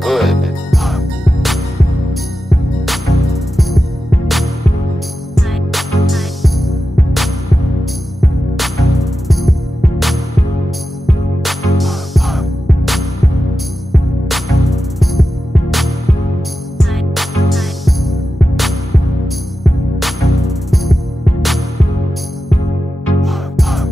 good.